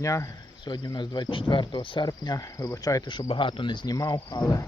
дня. Сьогодні у нас 24 серпня. Вибачайте, що багато не знімав, але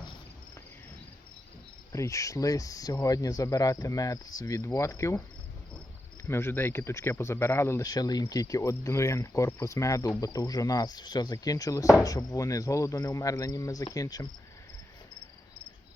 прийшли сьогодні забирати мед з відводків. Ми вже деякі точки позабирали, лишили їм тільки один корпус меду, бо то вже у нас все закінчилося, щоб вони з голоду не вмерли, ні ми закінчимо.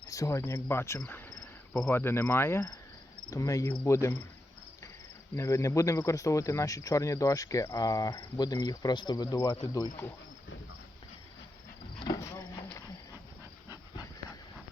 Сьогодні, як бачимо, погоди немає, то ми їх будемо не, будемо використовувати наші чорні дошки, а будемо їх просто видувати дуйку.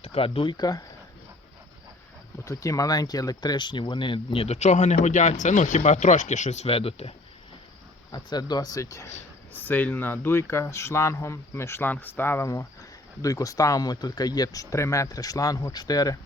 Така дуйка. Бо то ті маленькі електричні, вони ні до чого не годяться, ну хіба трошки щось видути. А це досить сильна дуйка з шлангом. Ми шланг ставимо, дуйку ставимо, тут є 3 метри шлангу, 4.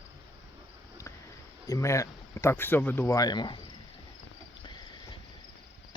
І ми так все видуваємо.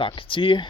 Так, ці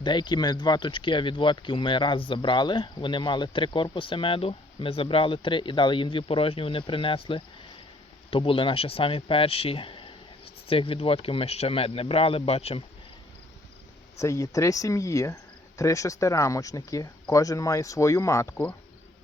деякі ми два точки відводків ми раз забрали. Вони мали три корпуси меду. Ми забрали три і дали їм дві порожні, вони принесли. То були наші самі перші. З цих відводків ми ще мед не брали, бачимо. Це є три сім'ї, три шестирамочники. Кожен має свою матку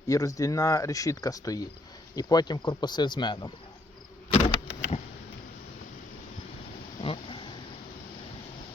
і роздільна решітка стоїть. І потім корпуси з медом.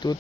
Тут,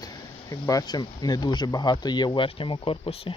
як бачимо, не дуже багато є у верхньому корпусі.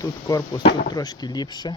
Тут корпус тут трошки ліпше.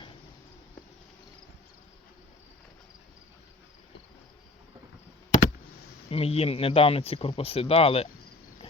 Ми їм недавно ці корпуси дали,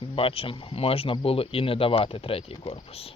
як бачимо, можна було і не давати третій корпус.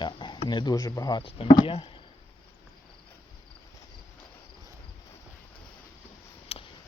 Я, не дуже багато там є.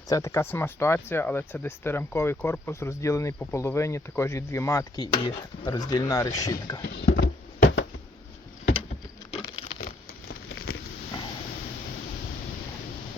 Це така сама ситуація, але це десятирамковий корпус, розділений по половині, також є дві матки і роздільна решітка.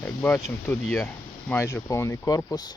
Як бачимо, тут є майже повний корпус.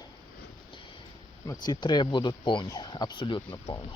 Ну, ці три будуть повні, абсолютно повні.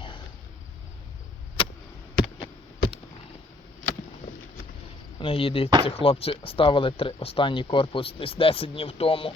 Їдуть, ці хлопці ставили три, останній корпус десь 10 днів тому.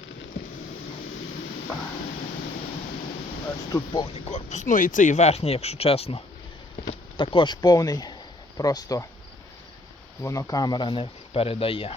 Тут повний корпус. Ну і цей верхній, якщо чесно. Також повний, просто воно камера не передає.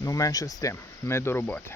Ну, менше з тим, ми до роботи.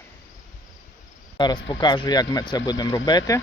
Зараз покажу, як ми це будемо робити.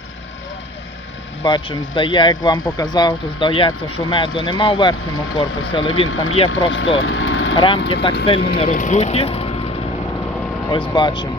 Бачимо, здає, як вам показав, то здається, що меду нема у верхньому корпусі, але він там є, просто рамки так сильно не роздуті. Ось бачимо.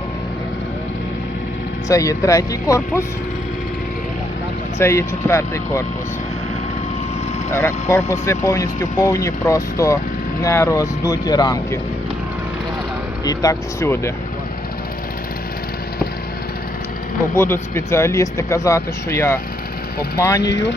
Це є третій корпус. Це є четвертий корпус. Корпуси повністю повні, просто не роздуті рамки. І так всюди. Бо будуть спеціалісти казати, що я обманюю.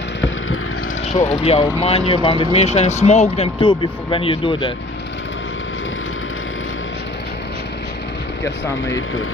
Що я обманюю, вам відмінюю, and smoke them too before, when you do that. Таке саме і тут.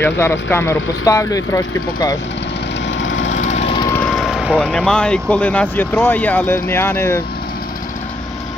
Я зараз камеру поставлю і трошки покажу. Бо немає, коли нас є троє, але я не,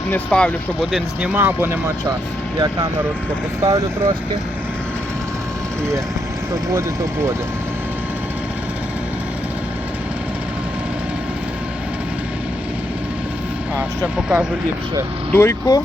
не ставлю, щоб один знімав, бо нема часу. Я камеру поставлю трошки. І що буде, то буде. А, ще покажу ліпше дуйку.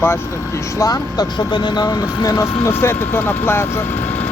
Бачите, такий шланг, так щоб не, носити то на плечах.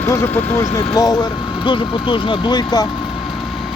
Дуже потужний блоуер, дуже потужна дуйка.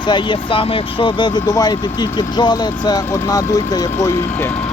Це є саме, якщо ви видуваєте тільки бджоли, це одна дуйка, якою йти.